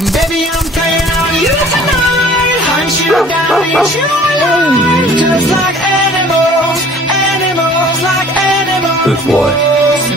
Baby, I'm playing on you tonight. Hunt you down, eat you alive. Just like animals, animals, like animals. Good boy.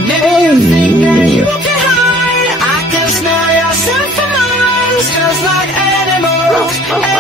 Maybe you think that you can hide. I can smell yourself for miles. Just like animals. animals